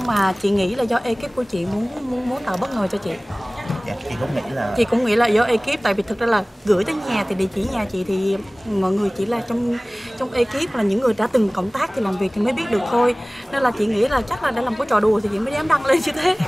nhưng mà chị nghĩ là do ekip của chị muốn muốn muốn tạo bất ngờ cho chị dạ, chị cũng nghĩ là chị cũng nghĩ là do ekip tại vì thực ra là gửi tới nhà thì địa chỉ nhà chị thì mọi người chỉ là trong trong ekip là những người đã từng cộng tác thì làm việc thì mới biết được thôi. Nên là chị nghĩ là chắc là đã làm có trò đùa thì chị mới dám đăng lên như thế.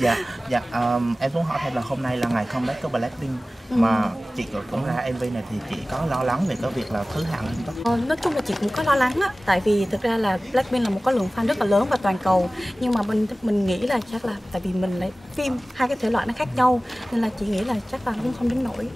Dạ dạ um, em muốn hỏi thêm là hôm nay là ngày comeback của Blackpink ừ. mà chị cũng ra MV này thì chị có lo lắng về cái việc là thứ hạng không? Ờ, nói chung là chị cũng có lo lắng á tại vì thực ra là Blackpink là một có lượng fan rất là lớn và toàn cầu. Nhưng mà mình mình nghĩ là chắc là tại vì mình lấy phim hai cái thể loại nó khác nhau nên là chị nghĩ là chắc là cũng không đến nổi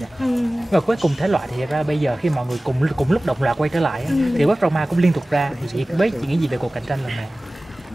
dạ. Ừ. và cuối cùng thể loại thì ra bây giờ khi mọi người cùng cùng lúc động loạt quay trở lại ừ. thì web drama cũng liên tục ra. Thì chị biết chị nghĩ gì về cuộc cạnh tranh lần này?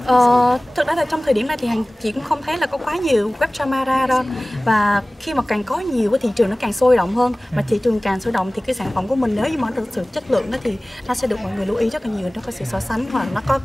Ờ, thực ra là trong thời điểm này thì hàng chị cũng không thấy là có quá nhiều web drama ra đâu. Và khi mà càng có nhiều cái thị trường nó càng sôi động hơn. Mà thị trường càng sôi động thì cái sản phẩm của mình nếu như mà thực sự chất lượng đó thì nó sẽ được mọi người lưu ý rất là nhiều. Nó có sự so sánh và nó có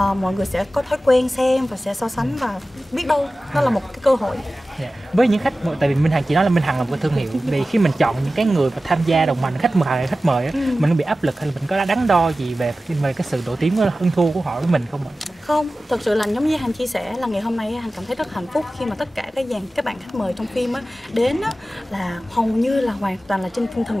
uh, mọi người sẽ có thói quen xem và sẽ so sánh và biết đâu nó là một cái cơ hội yeah. Dạ. với những khách tại vì minh hằng chỉ nói là minh hằng là một cái thương hiệu vì khi mình chọn những cái người mà tham gia đồng hành khách mời khách mời á, ừ. mình bị áp lực hay là mình có đắn đo gì về về cái sự nổi tiếng hơn thua của họ với mình không ạ không thật sự là giống như hằng chia sẻ là ngày hôm nay hằng cảm thấy rất hạnh phúc khi mà tất cả các dàn các bạn khách mời trong phim á đến á, là hầu như là hoàn toàn là trên tinh thần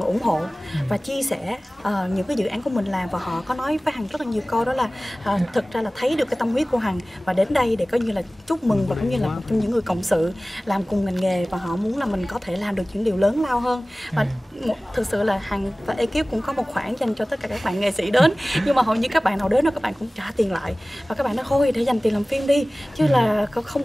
ủng hộ và chia sẻ uh, những cái dự án của mình làm và họ có nói với hằng rất là nhiều câu đó là uh, thực ra là thấy được cái tâm huyết của hằng và đến đây để coi như là chúc mừng và cũng như là một trong những người cộng sự làm cùng ngành nghề và họ muốn là mình có thể làm được những điều lớn lao hơn. Và một, thực sự là hằng và ekip cũng có một khoản dành cho tất cả các bạn nghệ sĩ đến. Nhưng mà hầu như các bạn nào đến đó các bạn cũng trả tiền lại. Và các bạn nó thôi để dành tiền làm phim đi. Chứ là không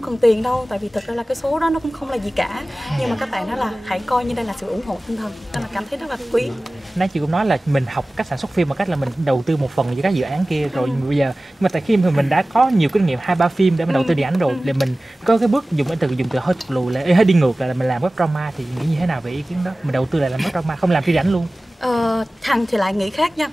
cần tiền đâu tại vì thực ra là cái số đó nó cũng không là gì cả. Nhưng mà các bạn nói là hãy coi như đây là sự ủng hộ tinh thần. Nên là cảm thấy rất là quý nãy chị cũng nói là mình học cách sản xuất phim bằng cách là mình đầu tư một phần cho các dự án kia rồi ừ. bây giờ nhưng mà tại khi mà mình đã có nhiều kinh nghiệm hai ba phim để mình đầu tư ừ. điện ảnh rồi ừ. để mình có cái bước dùng cái từ dùng từ hơi lùi lại hơi đi ngược là mình làm web drama thì nghĩ như thế nào về ý kiến đó mình đầu tư lại làm web drama không làm phim ảnh luôn ờ, thằng thì lại nghĩ khác nha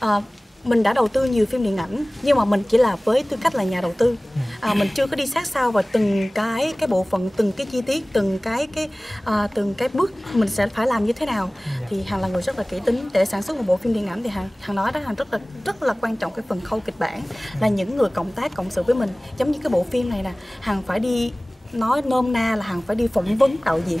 ờ, mình đã đầu tư nhiều phim điện ảnh nhưng mà mình chỉ là với tư cách là nhà đầu tư. À, mình chưa có đi sát sao vào từng cái cái bộ phận từng cái chi tiết từng cái cái à, từng cái bước mình sẽ phải làm như thế nào. Thì hằng là người rất là kỹ tính để sản xuất một bộ phim điện ảnh. Thì hằng hằng nói đó hằng rất là rất là quan trọng cái phần khâu kịch bản là những người cộng tác cộng sự với mình. Giống như cái bộ phim này nè hằng phải đi nói nôm na là hằng phải đi phỏng vấn đạo diễn.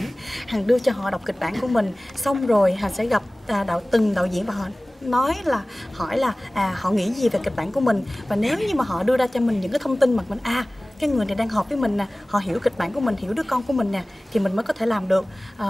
Hằng đưa cho họ đọc kịch bản của mình xong rồi hằng sẽ gặp à, đạo từng đạo diễn và họ nói là hỏi là à họ nghĩ gì về kịch bản của mình? Và nếu như mà họ đưa ra cho mình những cái thông tin mà mình a à, cái người này đang hợp với mình nè họ hiểu kịch bản của mình hiểu đứa con của mình nè thì mình mới có thể làm được. À,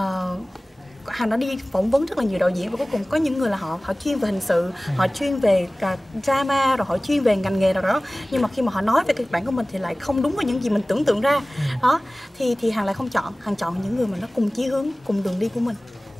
Hằng đã đi phỏng vấn rất là nhiều đạo diễn và cuối cùng có những người là họ họ chuyên về hình sự, họ chuyên về uh, drama rồi họ chuyên về ngành nghề nào đó. Nhưng mà khi mà họ nói về kịch bản của mình thì lại không đúng với những gì mình tưởng tượng ra. Đó thì thì Hằng lại không chọn Hằng chọn những người mà nó cùng chí hướng cùng đường đi của mình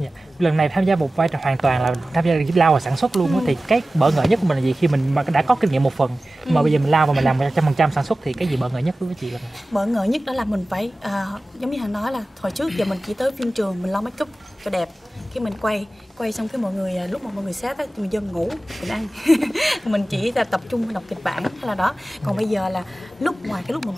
Yeah. Dạ. lần này tham gia một vai trò hoàn toàn là tham gia lao vào sản xuất luôn ừ. thì cái bỡ ngỡ nhất của mình là gì khi mình đã có kinh nghiệm một phần ừ. mà bây giờ mình lao và mình làm trăm phần trăm sản xuất thì cái gì bỡ ngỡ nhất đối với chị là bỡ ngỡ nhất đó là mình phải à, giống như hằng nói là hồi trước giờ mình chỉ tới phim trường mình lo make up cho đẹp khi mình quay quay xong cái mọi người à, lúc mà mọi người sát á mình dân ngủ mình ăn mình chỉ là tập trung đọc kịch bản hay là đó còn bây giờ là lúc ngoài cái lúc mình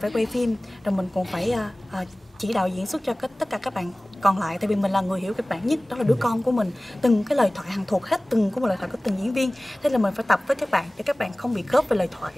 phải quay phim rồi mình còn phải à, chỉ đạo diễn xuất cho tất cả các bạn còn lại tại vì mình là người hiểu kịch bản nhất đó là đứa con của mình. Từng cái lời thoại hàng thuộc hết từng của một lời thoại của từng diễn viên. Thế là mình phải tập với các bạn để các bạn không bị khớp về lời thoại.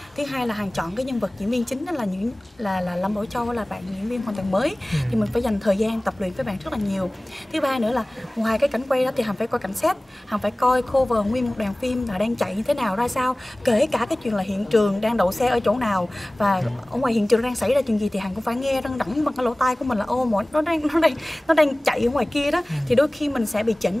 Thứ hai là hàng chọn cái nhân vật diễn viên chính đó là những là là lâm bảo châu là bạn diễn viên hoàn toàn mới. Ừ. thì mình phải dành thời gian tập luyện với bạn rất là nhiều. Thứ ba nữa là ngoài cái cảnh quay đó thì hàng phải coi cảnh sát hàng phải coi cover nguyên một đoàn phim là đang chạy như thế nào ra sao kể cả cái chuyện là hiện trường đang đậu xe ở chỗ nào. Và ừ. ở ngoài hiện trường đang xảy ra chuyện gì thì hàng cũng phải nghe răng đẳng bằng cái lỗ tai của mình là ô mọi nó đang nó đang nó đang chạy ở ngoài kia đó ừ. thì đôi khi mình sẽ bị chỉnh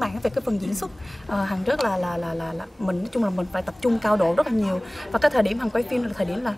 mảng về cái phần diễn xuất. À, hằng rất là là, là là là mình nói chung là mình phải tập trung cao độ rất là nhiều. Và cái thời điểm hằng quay phim là thời điểm là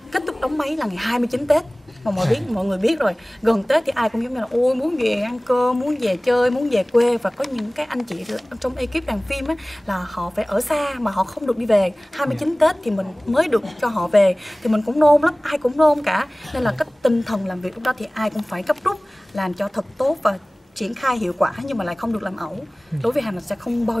kết thúc đóng máy là ngày 29 Tết mà mọi biết mọi người biết rồi. Gần Tết thì ai cũng giống như là ôi muốn về ăn cơm muốn về chơi muốn về quê. Và có những cái anh chị trong ekip đoàn phim ấy là họ phải ở xa mà họ không được đi về. 29 Tết thì mình mới được cho họ về. Thì mình cũng nôn lắm ai cũng nôn cả. Nên là cái tinh thần làm việc lúc đó thì ai cũng phải gấp rút làm cho thật tốt và triển khai hiệu quả nhưng mà lại không được làm ẩu. Ừ. đối với hằng là sẽ không bao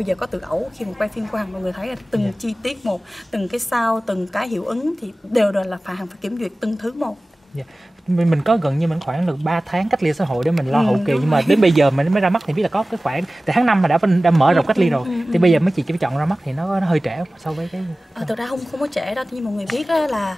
giờ có tự ẩu khi mà quay phim của mọi người thấy là từng yeah. Dạ. chi tiết một từng cái sao từng cái hiệu ứng thì đều đều là phải hằng phải kiểm duyệt từng thứ một Dạ. mình, mình có gần như mình khoảng được 3 tháng cách ly xã hội để mình lo Ừ, hậu kỳ nhưng mà đến bây giờ mình mới ra mắt thì biết là có cái khoảng từ tháng 5 mà đã đã mở rộng Ừ, cách ly ừ, rồi. ừ, thì bây giờ mấy chị chỉ chọn ra mắt thì nó nó hơi trễ so với cái Ờ, thực ra không không có trễ đâu. Như mọi người biết đó là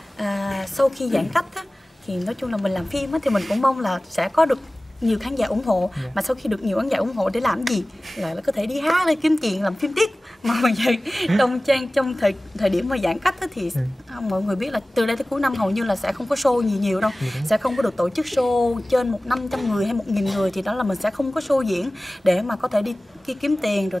à, sau khi giãn cách á, thì nói chung là mình làm phim á, thì mình cũng mong là sẽ có được nhiều khán giả ủng hộ Dạ. mà sau khi được nhiều khán giả ủng hộ để làm gì lại là có thể đi hát đi kiếm tiền làm phim tiếp mà bây giờ trong trang trong thời thời điểm mà giãn cách thì Ừ. à, mọi người biết là từ đây tới cuối năm hầu như là sẽ không có show nhiều nhiều đâu Dạ, đúng. sẽ không có được tổ chức show trên một năm trăm người hay một nghìn người thì đó là mình sẽ không có show diễn để mà có thể đi, đi kiếm tiền rồi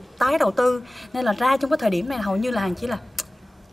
tái đầu tư nên là ra trong cái thời điểm này hầu như là hàng chỉ là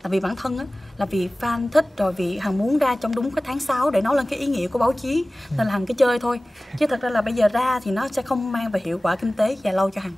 là vì bản thân á là vì fan thích rồi vì hằng muốn ra trong đúng cái tháng 6 để nói lên cái ý nghĩa của báo chí nên là hằng cái chơi thôi. Chứ thật ra là bây giờ ra thì nó sẽ không mang về hiệu quả kinh tế dài lâu cho hằng.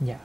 Dạ.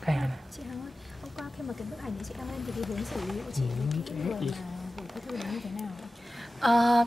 Cái này chị Hằng ơi, hôm qua khi mà cái bức ảnh chị đăng lên thì cái hướng xử lý của chị với cái người mà gửi cái thư này như thế nào? Ờ,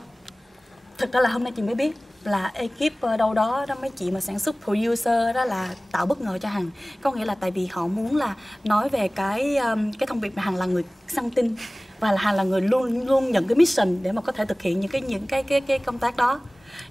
thực ra là hôm nay chị mới biết là ekip ờ, đâu đó đó mấy chị mà sản xuất producer đó là tạo bất ngờ cho hằng. Có nghĩa là tại vì họ muốn là nói về cái cái thông điệp mà hằng là người săn tin và là hằng là người luôn luôn nhận cái mission để mà có thể thực hiện những cái những cái cái cái công tác đó.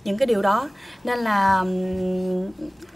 Những cái điều đó. Nên là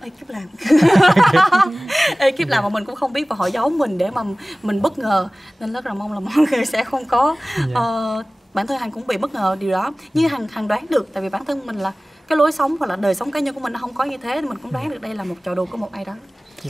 ekip làm. Ekip làm mà mình cũng không biết và họ giấu mình để mà mình bất ngờ. Nên rất là mong là mọi người sẽ không có ờ, bản thân hằng cũng bị bất ngờ điều đó. Nhưng hằng hằng đoán được tại vì bản thân mình là cái lối sống hoặc là đời sống cá nhân của mình nó không có như thế thì mình cũng đoán được đây là một trò đùa của một ai đó.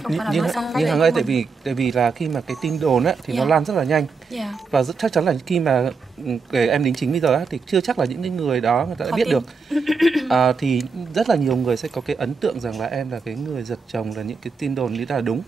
Không nhưng, phải là nhưng, nhưng ơi tại vì tại vì là khi mà cái tin đồn á thì nó Dạ. lan rất là nhanh. Dạ. và rất chắc chắn là khi mà ừ, kể em đính chính bây giờ á, thì chưa chắc là những cái người đó người ta đã Họ biết tin. được. À, thì rất là nhiều người sẽ có cái ấn tượng rằng là em là cái người giật chồng là những cái tin đồn lý là đúng.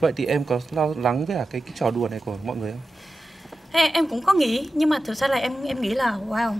Vậy thì em có lo lắng với cả cái, cái trò đùa này của mọi người không? Em, em cũng có nghĩ nhưng mà thực ra là em em nghĩ là wow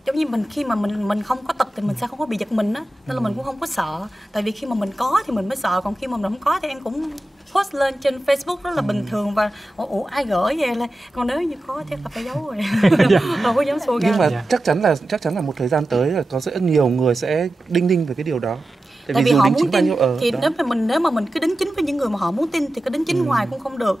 giống như mình khi mà mình mình không có tật thì mình sẽ không có bị giật mình á. Nên là mình cũng không có sợ. Tại vì khi mà mình có thì mình mới sợ. Còn khi mà mình không có thì em cũng post lên trên Facebook rất là bình thường và ủa, ủa ai gửi vậy là còn nếu như có chắc là phải giấu rồi. Đâu có dám xô ra. nhưng mà Dạ. chắc chắn là chắc chắn là một thời gian tới là có sẽ nhiều người sẽ đinh ninh về cái điều đó tại, tại vì họ muốn chính bao tin nhiêu ở thì đó. nếu mà mình nếu mà mình cứ đính chính với những người mà họ muốn tin thì cái đính chính Ừ. ngoài cũng không được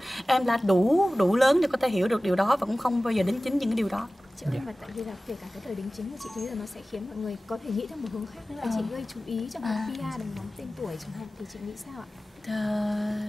em là đủ đủ lớn để có thể hiểu được điều đó và cũng không bao giờ đính chính những cái điều đó Chị ơi, Dạ. mà tại vì là kể cả cái thời đính chính của chị thấy là nó sẽ khiến mọi người có thể nghĩ theo một hướng khác nữa là Ờ. chị gây chú ý chẳng hạn À. PR đừng bóng tên tuổi chẳng hạn thì chị nghĩ sao ạ? Ờ,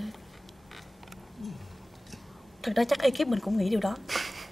thực ra chắc ekip mình cũng nghĩ điều đó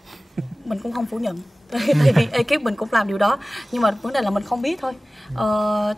mình cũng không phủ nhận tại tại vì ekip mình cũng làm điều đó nhưng mà vấn đề là mình không biết thôi ờ,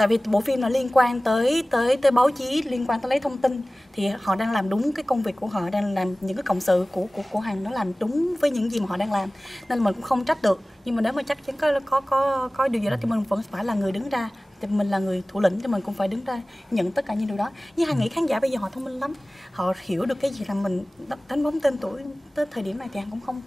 tại vì bộ phim nó liên quan tới tới tới báo chí, liên quan tới lấy thông tin. Thì họ đang làm đúng cái công việc của họ, đang làm những cái cộng sự của của của hàng nó làm đúng với những gì mà họ đang làm. Nên mình cũng không trách được nhưng mà nếu mà chắc chắn có có có có điều gì đó thì mình vẫn phải là người đứng ra. Thì mình là người thủ lĩnh thì mình cũng phải đứng ra nhận tất cả những điều đó. Nhưng hàng nghĩ khán giả bây giờ họ thông minh lắm. Họ hiểu được cái gì là mình đánh bóng tên tuổi tới thời điểm này thì hàng cũng không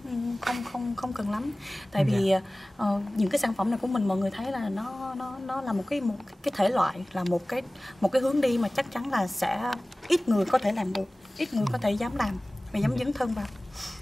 không không không cần lắm. Tại vì ờ, những cái sản phẩm này của mình mọi người thấy là nó nó nó là một cái một cái thể loại là một cái một cái hướng đi mà chắc chắn là sẽ ít người có thể làm được ít người có thể dám làm và dám dấn thân vào.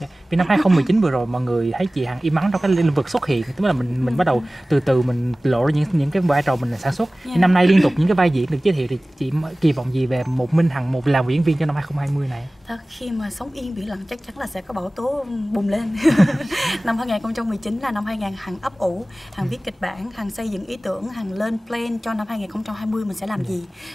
Dạ. Vì năm 2019 vừa rồi mọi người thấy chị Hằng im ắng trong cái lĩnh vực xuất hiện. Tức là mình mình bắt đầu từ từ mình lộ ra những những cái vai trò mình sản xuất. Dạ. thì năm nay liên tục những cái vai diễn được giới thiệu thì chị kỳ vọng gì về một Minh Hằng một làm diễn viên cho năm 2020 này? Thật, khi mà sống yên biển lặng chắc chắn là sẽ có bão tố bùng lên. Năm 2019 là năm 2000 hàng ấp ủ hàng viết kịch bản hàng xây dựng ý tưởng hàng lên plan cho năm 2020 mình sẽ làm gì.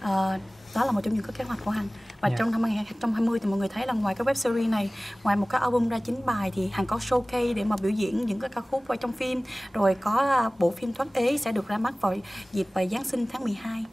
Ờ, đó là một trong những cái kế hoạch của Hằng. Và Dạ. trong năm 2020 thì mọi người thấy là ngoài cái web series này ngoài một cái album ra chín bài thì Hằng có showcase để mà biểu diễn những cái ca khúc ở trong phim. Rồi có à, bộ phim thoát ế sẽ được ra mắt vào dịp à, Giáng sinh tháng 12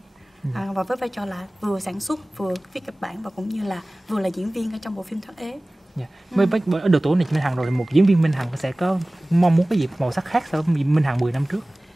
à, và với vai trò là vừa sản xuất vừa viết kịch bản và cũng như là vừa là diễn viên ở trong bộ phim thoát ế. Dạ. Với, với ở độ tuổi này Minh Hằng rồi một diễn viên Minh Hằng sẽ có mong muốn cái gì màu sắc khác so với Minh Hằng 10 năm trước? Ừ,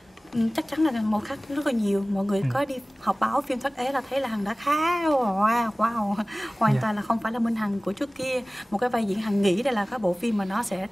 chắc chắn là màu khác rất là nhiều mọi người Ừ. có đi họp báo phim thoát ế là thấy là hằng đã khá wow, wow. hoàn Dạ. toàn là không phải là minh hằng của trước kia một cái vai diễn hằng nghĩ đây là cái bộ phim mà nó sẽ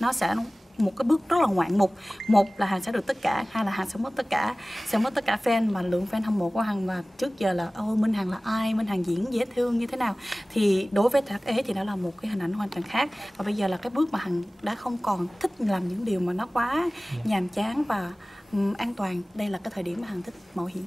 nó sẽ một cái bước rất là ngoạn mục. Một là hằng sẽ được tất cả hai là hằng sẽ mất tất cả sẽ mất tất cả fan mà lượng fan hâm mộ của hằng. Mà trước giờ là ô minh hằng là ai? Minh hằng diễn dễ thương như thế nào? Thì đối với thoát ế thì đó là một cái hình ảnh hoàn toàn khác. Và bây giờ là cái bước mà hằng đã không còn thích làm những điều mà nó quá nhàm chán và ừm, an toàn. Đây là cái thời điểm mà hằng thích mạo hiểm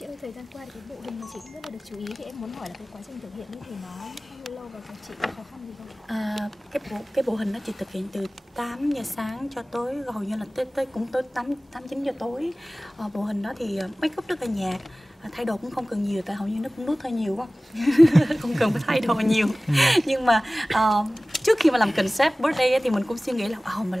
chị ơi thời gian qua thì cái bộ hình mà chị cũng rất là được chú ý thì em muốn hỏi là cái quá trình thực hiện thì nó lâu và các chị có khó khăn gì không À, cái bộ cái bộ hình nó chỉ thực hiện từ 8 giờ sáng cho tới hầu như là tới tới cũng tới 8 8 9 giờ tối. Ờ, bộ hình đó thì ờ, make up rất là nhạt. À, thay đồ cũng không cần nhiều tại hầu như nó cũng nuốt hơi nhiều quá không cần phải thay đồ nhiều nhưng mà ờ, trước khi mà làm concept birthday ấy, thì mình cũng suy nghĩ là oh, mình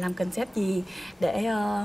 làm concept gì để ờ,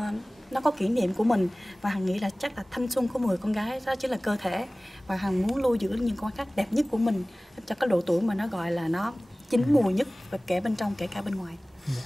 nó có kỷ niệm của mình. Và hằng nghĩ là chắc là thanh xuân của người con gái đó chính là cơ thể. Và hằng muốn lưu giữ những khoảnh khắc đẹp nhất của mình cho cái độ tuổi mà nó gọi là nó chín mùi nhất và kể bên trong kể cả bên ngoài. Dạ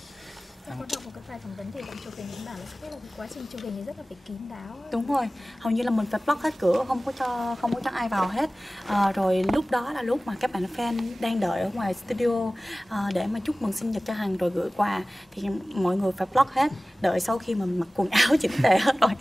em có đọc một cái bài phỏng vấn thì bạn chụp hình cũng bảo là là cái quá trình chụp hình thì rất là phải kín đáo. Đúng rồi. Hầu như là mình phải block hết cửa không có cho không có cho ai vào hết. À, rồi lúc đó là lúc mà các bạn fan đang đợi ở ngoài studio à, để mà chúc mừng sinh nhật cho hằng rồi gửi quà thì mọi người phải block hết. Đợi sau khi mà mặc quần áo chỉnh tề hết rồi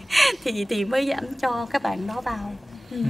thì thì mới dám cho các bạn đó vào. Ừ.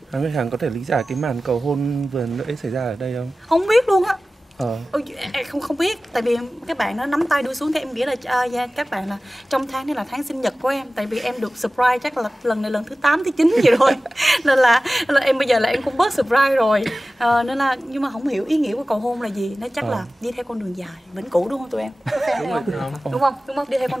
Hằng ơi, Hằng có thể lý giải cái màn cầu hôn vừa nãy xảy ra ở đây không? không biết luôn á Ờ. Ôi, em không không biết. Tại vì các bạn nó nắm tay đưa xuống thì em nghĩ là à, dạ, các bạn là trong tháng này là tháng sinh nhật của em. Tại vì em được surprise chắc là lần này lần thứ 8 thứ 9 gì rồi. Nên là, là em bây giờ là em cũng bớt surprise rồi. Ờ, nên là nhưng mà không hiểu ý nghĩa của cầu hôn là gì. Nó chắc Ờ. là đi theo con đường dài vĩnh cửu đúng không tụi em? Đúng rồi, không? đúng không? Đúng không? Đi theo con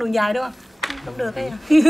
đường dài đúng không? Không được cái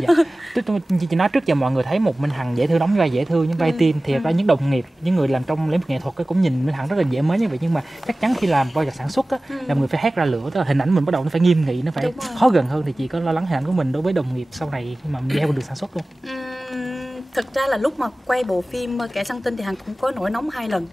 dạ. Là chị, nói trước giờ mọi người thấy một Minh Hằng dễ thương đóng vai dễ thương những vai Ừ, tim thì ừ. ra những đồng nghiệp những người làm trong lĩnh vực nghệ thuật cũng nhìn Minh Hằng rất là dễ mới như vậy nhưng mà chắc chắn khi làm vai trò sản xuất á Ừ. là người phải hét ra lửa tức là hình ảnh mình bắt đầu nó phải nghiêm nghị nó phải khó gần hơn thì chị có lo lắng hình ảnh của mình đối với đồng nghiệp sau này khi mà mình con đường sản xuất không Ừm, thực ra là lúc mà quay bộ phim ờ, kẻ săn tin thì hằng cũng có nổi nóng hai lần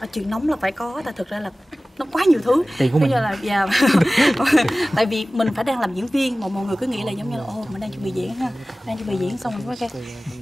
à, chuyện nóng là phải có tại thực ra là nó quá nhiều thứ. Tiền của Bây mình. giờ là dạ tại vì mình phải đang làm diễn viên mà mọi người cứ nghĩ là giống như là ô mình đang chuẩn bị diễn ha đang chuẩn bị diễn xong rồi cái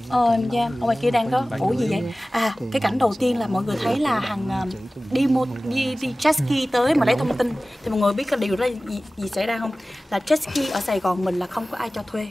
ờ dạ ở ngoài kia đang đó ủa gì vậy? À cái cảnh đầu tiên là mọi người thấy là hằng ờ, đi mua đi đi jet ski tới mà lấy thông tin. Thì mọi người biết cái điều đó gì, gì xảy ra không? Là jet ski ở Sài Gòn mình là không có ai cho thuê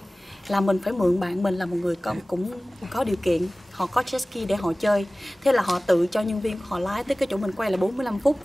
là mình phải mượn bạn mình là một người có, cũng có điều kiện. Họ có jet ski để họ chơi. Thế là họ tự cho nhân viên họ lái tới cái chỗ mình quay là 45 phút.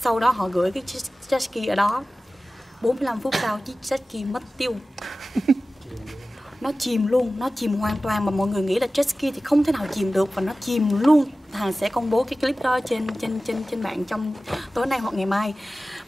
Sau đó họ gửi cái jet- jet ski ở đó. 45 phút sau chiếc jet ski mất tiêu. Nó chìm luôn nó chìm hoàn toàn mà mọi người nghĩ là jet ski thì không thể nào chìm được và nó chìm luôn. Hằng sẽ công bố cái clip đó trên trên trên trên mạng trong tối nay hoặc ngày mai.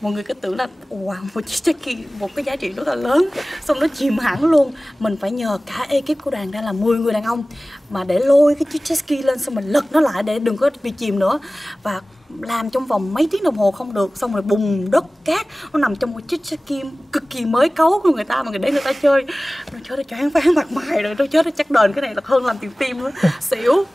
Mọi người cứ tưởng là, wow, một chiếc jet ski một cái giá trị rất là lớn. Xong nó chìm hẳn luôn. Mình phải nhờ cả ekip của đoàn ra là 10 người đàn ông mà để lôi cái chiếc jet ski lên, xong mình lật nó lại để đừng có bị chìm nữa. Và làm trong vòng mấy tiếng đồng hồ không được xong rồi bùn đất cát. Nó nằm trong một chiếc jet ski cực kỳ mới cấu của người ta mà người để người ta chơi. Nó chết nó choáng váng mặt mày rồi nó chết nó chắc đền cái này là hơn làm tiền phim nữa. Xỉu.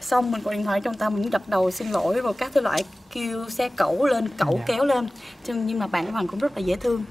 Xong mình gọi điện thoại trong ta mình đập đầu xin lỗi rồi các thứ loại kêu xe cẩu lên cẩu Dạ. kéo lên. Nhưng mà bạn hoàng cũng rất là dễ thương.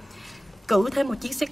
Cử thêm một chiếc xe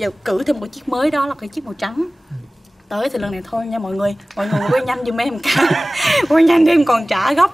ờ, cử thêm một chiếc mới đó là cái chiếc màu trắng. Tới thì lần này thôi nha mọi người mọi người quay nhanh giùm em cái quay nhanh đi em còn trả gấp.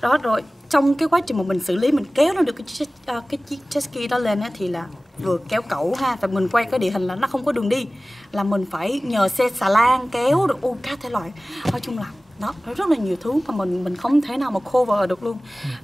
Đó rồi trong cái quá trình mà mình xử lý mình kéo nó được cái chiếc à, cái chiếc jet ski đó lên á thì là vừa kéo cẩu ha và mình quay cái địa hình là nó không có đường đi. Là mình phải nhờ xe xà lan kéo được ô các thể loại. Nói chung là đó nó rất là nhiều thứ mà mình mình không thể nào mà cover được luôn.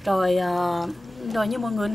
Rồi à, rồi như mọi người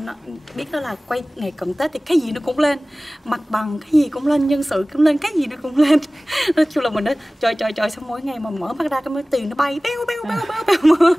biết đó là quay ngày cận tết thì cái gì nó cũng lên mặt bằng cái gì cũng lên nhân sự cũng lên cái gì nó cũng lên nói chung là mình nói trời trời trời xong mỗi ngày mà mở mắt ra cái mấy tiền nó bay béo béo béo béo béo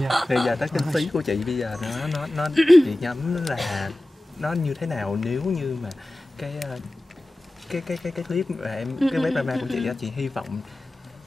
Dạ. thì giờ tới kinh phí của chị bây giờ nó nó nó chị nhắm là nó như thế nào nếu như mà cái ờ, cái cái cái cái clip mà em Ừ, cái ừ, web ừ, drama ừ, của chị ừ. á chị hy vọng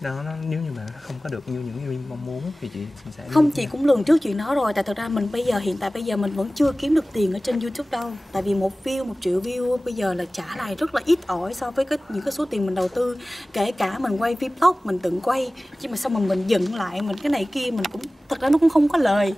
nó nó nếu như mà không có được như những như mong muốn thì chị sẽ không chị cũng lường trước chuyện đó rồi tại thực ra mình bây giờ hiện tại bây giờ mình vẫn chưa kiếm được tiền ở trên youtube đâu. Tại vì một view một triệu view bây giờ là trả lại rất là ít ỏi so với cái những cái số tiền mình đầu tư. Kể cả mình quay vlog mình tự quay chứ mà xong mình mình dựng lại mình cái này kia mình cũng thật ra nó cũng không có lời.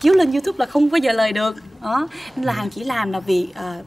Chiếu lên youtube là không bao giờ lời được. Đó nên là hàng chỉ làm là vì ờ,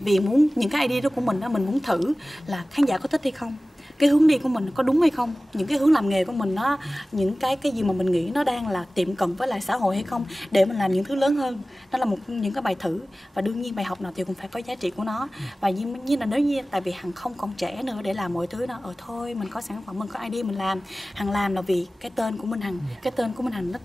vì muốn những cái idea đó của mình đó mình muốn thử là khán giả có thích hay không cái hướng đi của mình có đúng hay không? Những cái hướng làm nghề của mình nó những cái cái gì mà mình nghĩ nó đang là tiệm cận với lại xã hội hay không để mình làm những thứ lớn hơn. Đó là một những cái bài thử và đương nhiên bài học nào thì cũng phải có giá trị của nó. Và như, như là nếu như tại vì hằng không còn trẻ nữa để làm mọi thứ đó. Ờ thôi mình có sản phẩm mình có idea mình làm. Hằng làm là vì cái tên của mình hằng. Cái tên của mình hằng nó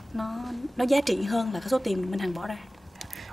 nó nó giá trị hơn là cái số tiền mình hằng bỏ ra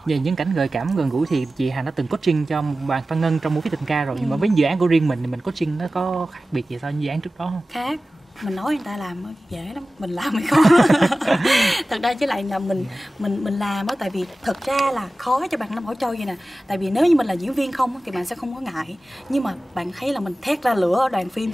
về những cảnh gợi cảm gần gũi thì chị Hà đã từng coaching cho bạn Phan Ngân trong movie tình ca rồi. Nhưng mà Ừ. với dự án của riêng mình thì mình coaching nó có khác biệt gì so với dự án trước đó không? khác. Mình nói người ta làm dễ lắm. Mình làm mới khó thật ra chứ lại là mình mình mình làm á tại vì thật ra là khó cho bạn Lâm Bảo Châu vậy nè. Tại vì nếu như mình là diễn viên không á, thì bạn sẽ không có ngại. Nhưng mà bạn thấy là mình thét ra lửa ở đoàn phim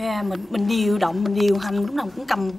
Yeah, mình mình điều động mình điều hành lúc nào cũng cầm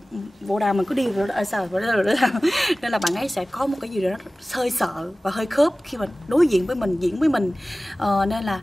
bộ đàm mình cứ điều rồi đó ờ, sao rồi nên là bạn ấy sẽ có một cái gì đó hơi sợ và hơi khớp khi mà đối diện với mình diễn với mình. Ờ, nên là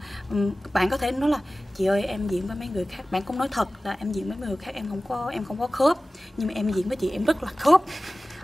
bạn có thể nói là chị ơi em diễn với mấy người khác. Bạn cũng nói thật là em diễn với mấy người khác em không có em không có khớp nhưng mà em diễn với chị em rất là khớp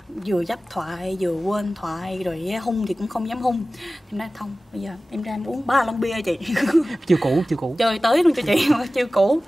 vừa dấp thoại vừa quên thoại rồi hung thì cũng không dám hung. Em nói thông bây giờ em ra em uống ba lon bia chị. Chưa cũ chưa cũ. Chơi tới luôn cho chị chưa cũ.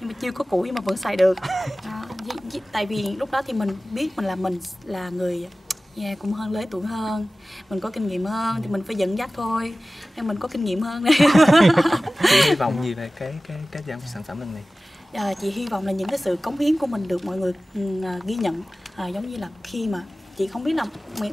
Nhưng mà chưa có cũ nhưng mà vẫn xài được. Đó. tại vì lúc đó thì mình biết mình là mình là người yeah, cũng hơn lớn tuổi hơn mình có kinh nghiệm hơn thì mình phải dẫn dắt thôi. Nên mình có kinh nghiệm hơn chị hy vọng gì về cái cái cái sản sản phẩm lần này? À, chị hy vọng là những cái sự cống hiến của mình được mọi người ừ, à, ghi nhận à, giống như là khi mà chị không biết là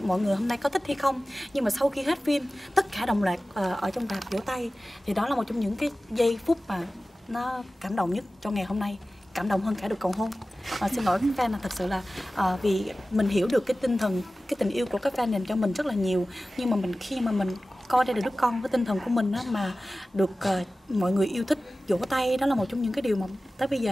mọi- người hôm nay có thích hay không nhưng mà sau khi hết phim tất cả đồng loạt à, ở trong rạp vỗ tay thì đó là một trong những cái giây phút mà nó cảm động nhất cho ngày hôm nay cảm động hơn cả được cầu hôn. À, xin lỗi các fan là thật sự là à, vì mình hiểu được cái tinh thần cái tình yêu của các fan dành cho mình rất là nhiều nhưng mà mình khi mà mình coi ra được đứa con với tinh thần của mình đó mà được uh, mọi người yêu thích vỗ tay đó là một trong những cái điều mà tới bây giờ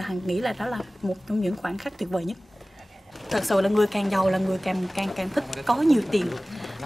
hằng nghĩ là đó là một trong những khoảnh khắc tuyệt vời nhất thật sự là người càng giàu là người càng càng càng thích có nhiều tiền.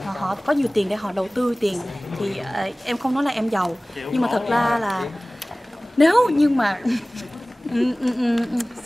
Họ, họ có nhiều tiền để họ đầu tư tiền. Thì uh, em không nói là em giàu nhưng mà thật ra là nếu nhưng mà ừ, ừ, ừ,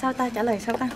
sao ta? Trả lời sao ta?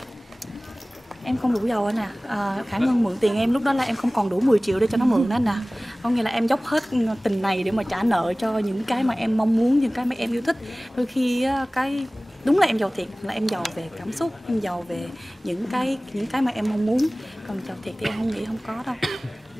Em không đủ giàu anh à. à khả năng mượn tiền em lúc đó là em không còn đủ 10 triệu để cho nó mượn đó anh à có nghĩa là em dốc hết tình này để mà trả nợ cho những cái mà em mong muốn những cái mà em yêu thích. Đôi khi cái đúng là em giàu thiệt là em giàu về cảm xúc em giàu về những cái những cái mà em mong muốn. Còn giàu thiệt thì em không nghĩ không có đâu.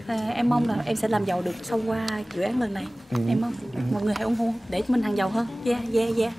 À, em mong là em sẽ làm giàu được sau qua dự án lần này. Em mong mọi người hãy ủng hộ để mình hàng giàu hơn. Yeah yeah yeah